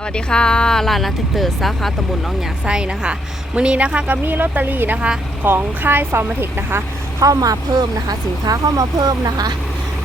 สวัสดีค่ะร้านนัทเตอร์สาขาตำบลหนองหยาไส้นะคะมื้อนี้นะคะก็มีลอตเตอรี่นะคะ ของค่ายฟาร์มาเทคนะคะ เข้ามาเพิ่มนะคะ สินค้าเข้ามาเพิ่มนะคะ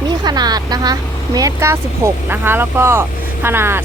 มีขนาดนะคะเมตร96 นะคะ แล้วก็ ขนาด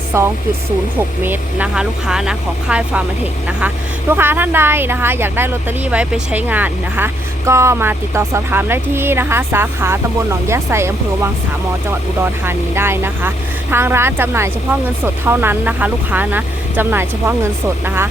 2.06 เมตรนะคะ ลูกค้านะของค่ายฟาร์มเทคนะคะ ลูกค้าท่านใดนะคะ อยากได้ลอตเตอรี่ไว้ไปใช้งานนะคะ ก็มาติดต่อสอบถามได้ที่นะคะ สาขาตำบลหนองยะไซอำเภอวังสามอจังหวัดอุดรธานีได้นะคะ ทางร้านจำหน่ายเฉพาะเงินสดเท่านั้นนะคะ ลูกค้านะจำหน่ายเฉพาะเงินสดนะคะ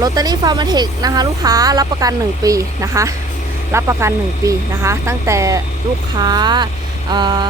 ลอตเตอรี่ฟาร์มเทคนะคะ ลูกค้ารับประกัน 1 ปีนะคะ รับประกัน 1 ปีนะคะ ตั้งแต่ลูกค้าเอ่อ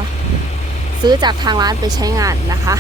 ซื้อจากทางร้านไปใช้งานนะคะ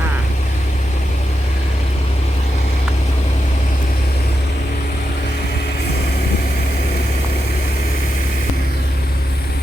อ่า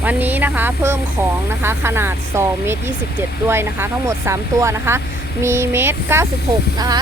วันนี้นะคะเพิ่มของนะคะขนาด2เมตร27 ด้วยนะคะ ทั้งหมด 3 ตัวนะคะ มีเมตร 96 นะคะ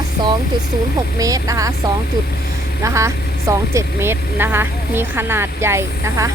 2.06 เมตรนะคะ2จุดนะคะ27 เมตรนะคะ มีขนาดใหญ่นะคะ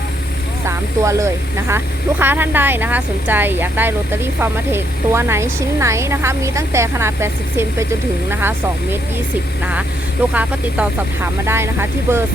3 ตัวเลยนะคะ ลูกค้าท่านใดนะคะ สนใจอยากได้ลอตเตอรี่ฟาร์มาเทคตัวไหนชิ้นไหนนะคะ มีตั้งแต่ขนาด 80 เซนไปจนถึงนะคะ2เมตร20 นะคะ ลูกค้าก็ติดต่อสอบถามมาได้นะคะ ที่เบอร์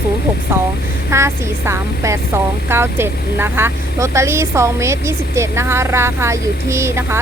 062 5438297 นะคะลอตเตอรี่ 2 เมตร 27 นะคะ ราคาอยู่ที่นะคะ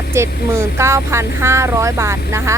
79,500 บาทนะคะ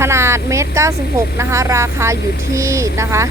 ขนาดเมตร 96 นะคะ ราคาอยู่ที่นะคะ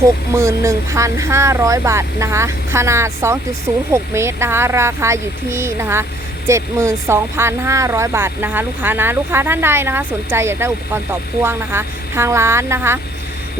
61,500 บาทนะคะ ขนาด 2.06 เมตรนะคะ ราคาอยู่ที่นะคะ72,500 บาทนะคะ ลูกค้านะลูกค้าท่านใดนะคะ สนใจอยากได้อุปกรณ์ต่อพ่วงนะคะ ทางร้านนะคะ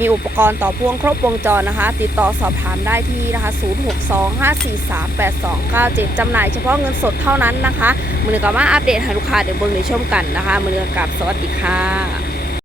มีอุปกรณ์ต่อพ่วงครบวงจรนะคะ ติดต่อสอบถามได้ที่นะคะ 0625438297 จำหน่ายเฉพาะเงินสดเท่านั้นนะคะมือนี้ก็มาอัปเดตให้ลูกค้าเดี๋ยวเบิ่งในชมกันนะคะมือกับสวัสดีค่ะ